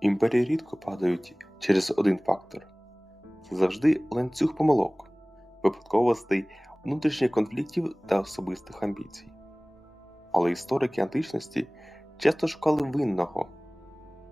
Імперії рідко падають через один фактор. Це завжди ланцюг помилок, випадковостей, внутрішніх конфліктів та особистих амбіцій. Але історики античності часто шукали винного,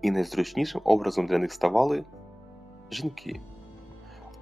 і найзручнішим образом для них ставали жінки.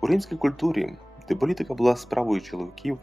У римській культурі, де політика була справою чоловіків,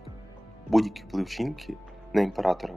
будь-який вплив жінки на імператора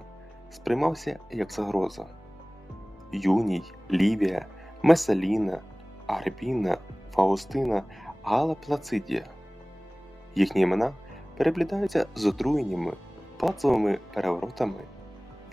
сприймався як загроза. Юній, Лівія, Месаліна, Агрипіна, Фаустина, Гала Плацидія. Їхні імена переплітаються з отруєннями, плацовими переворотами,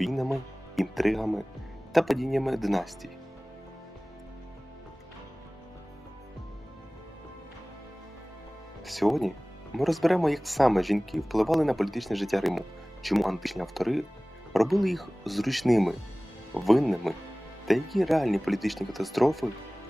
війнами, інтригами та падіннями династій. Сьогодні ми розберемо, як саме жінки впливали на політичне життя Риму, чому античні автори робили їх зручними, винними та які реальні політичні катастрофи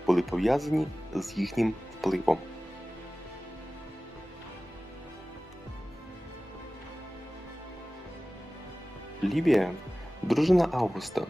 були пов'язані з їхнім впливом. Лівія дружина Августа,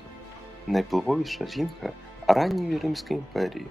найвпливовіша жінка ранньої Римської імперії.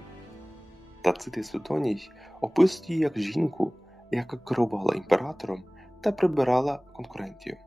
Тацит і Светоній описують її як жінку, яка керувала імператором та прибирала конкурентів.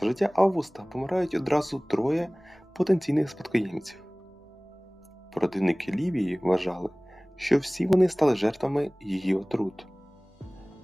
За життя Августа помирають одразу троє потенційних спадкоємців. Противники Лівії вважали, що всі вони стали жертвами її отрут.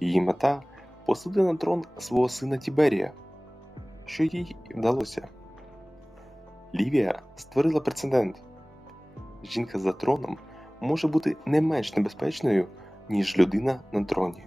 Її мета посадити на трон свого сина Тіберія, що їй вдалося. Лівія створила прецедент. Жінка за троном може бути не менш небезпечною, ніж людина на троні.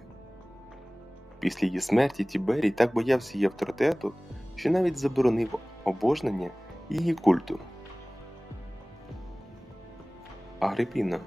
Після її смерті Тіберій так боявся її авторитету, що навіть заборонив обожнення її культу. Агрипіна,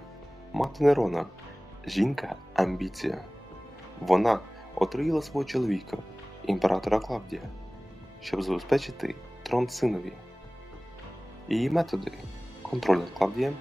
мати Нерона, жінка амбіція. Вона отруїла свого чоловіка, імператора Клавдія, щоб забезпечити трон синові. Її методи контроль над Клавдієм,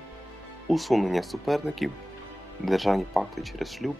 усунення суперників, державні пакти через шлюб,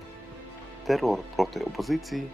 терор проти опозиції,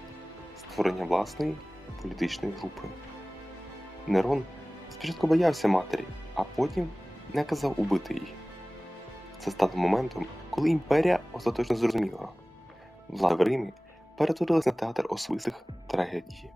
створення власної політичної групи. Нерон спочатку боявся матері, а потім наказав убити її. Це стало моментом, коли імперія остаточно зрозуміла. Влада в Римі перетворилась на театр особистих трагедій.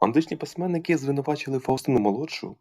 Античні письменники звинувачили Фаустину молодшу,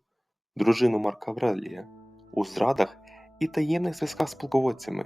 дружину Марка Аврелія, у зрадах і таємних зв'язках з полководцями,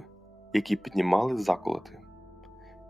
які піднімали заколоти.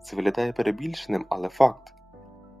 Це виглядає перебільшеним, але факт.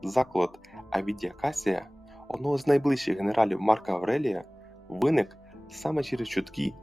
Заколот Авідія Касія, одного з найближчих генералів Марка Аврелія, виник саме через чутки,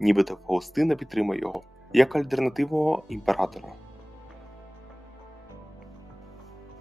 нібито Фаустина підтримує його як альтернативного імператора.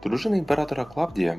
Дружина імператора Клавдія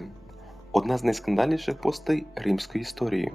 одна з найскандальніших постей римської історії.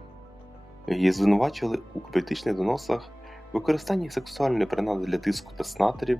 Її звинувачили у політичних доносах, використанні сексуальної принади для тиску та снаторів,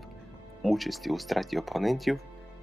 участі у страті опонентів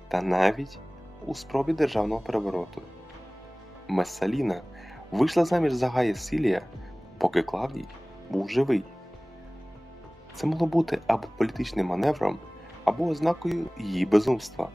та навіть у спробі державного перевороту. Месаліна вийшла заміж за Гая Сілія, поки Клавдій був живий. Це могло бути або політичним маневром, або ознакою її безумства.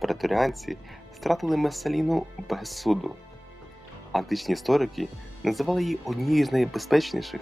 Преторіанці стратили Месаліну без суду. Античні історики називали її однією з найбезпечніших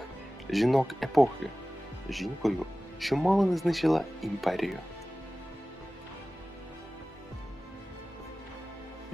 жінок епохи, жінкою, що мало не знищила імперію.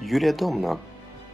Юлія Домна,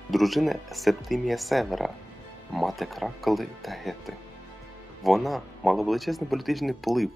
дружина Септимія Севера, мати Кракали та Гети. Вона мала величезний політичний вплив,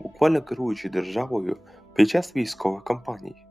буквально керуючи державою під час військових кампаній.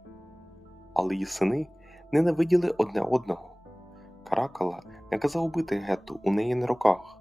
Але її сини ненавиділи одне одного. Каракала наказав убити Гету у неї на руках.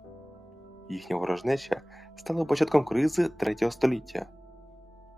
Їхня ворожнеча стала початком кризи третього століття,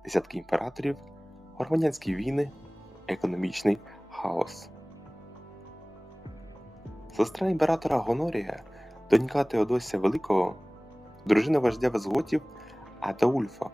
десятки імператорів, громадянські війни, економічний хаос. Сестра імператора Гонорія, донька Теодосія Великого, дружина вождя Везготів Атаульфа.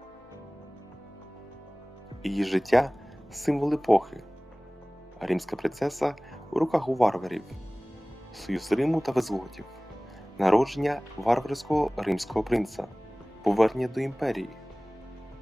Її життя символ епохи, римська принцеса у руках у варварів, союз Риму та Везготів, народження варварського римського принца, повернення до імперії,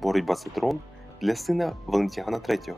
боротьба за трон для сина Валентіана III.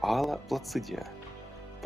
Гала Плацидія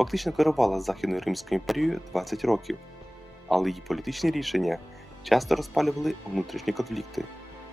фактично керувала Західною Римською імперією 20 років, але її політичні рішення часто розпалювали внутрішні конфлікти,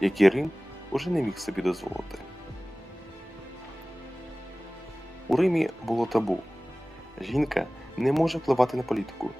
які Рим уже не міг собі дозволити. У Римі було табу. Жінка не може впливати на політику,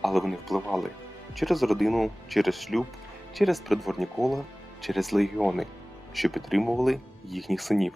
але вони впливали через родину, через шлюб, через придворні кола, через легіони, що підтримували їхніх синів.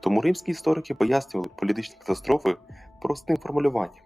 Тому римські історики пояснювали політичні катастрофи простим формулюванням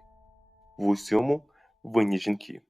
в усьому винні жінки.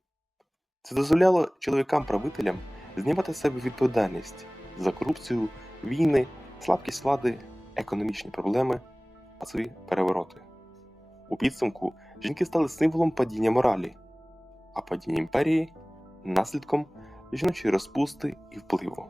Це дозволяло чоловікам-правителям знімати з себе відповідальність за корупцію, війни, слабкість влади, економічні проблеми, масові перевороти. У підсумку жінки стали символом падіння моралі, а падіння імперії наслідком жіночої розпусти і впливу.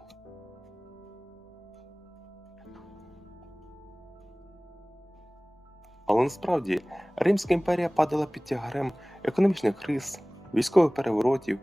Але насправді Римська імперія падала під тягарем економічних криз, військових переворотів,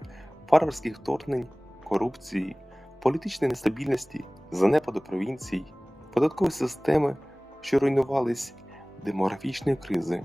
варварських вторгнень, корупції, політичної нестабільності, занепаду провінцій, податкової системи, що руйнувались, демографічної кризи.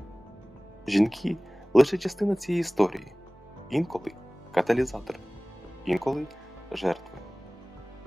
Жінки лише частина цієї історії, інколи каталізатор, інколи жертви,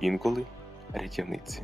інколи рятівниці.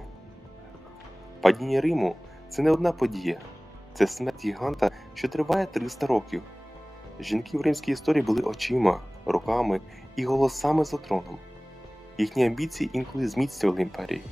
Падіння Риму це не одна подія, це смерть гіганта, що триває 300 років. Жінки в римській історії були очима, руками і голосами за троном. Їхні амбіції інколи зміцнювали імперії,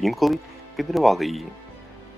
інколи підривали її.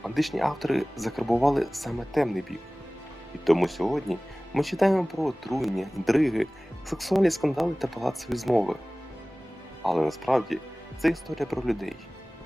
Античні автори закарбували саме темний бік. І тому сьогодні ми читаємо про отруєння, інтриги, сексуальні скандали та палацові змови. Але насправді це історія про людей,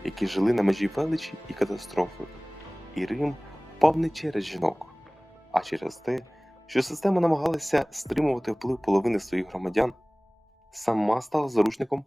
які жили на межі величі і катастрофи. І Рим впав не через жінок, а через те, що система намагалася стримувати вплив половини своїх громадян, сама стала заручником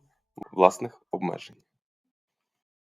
власних обмежень.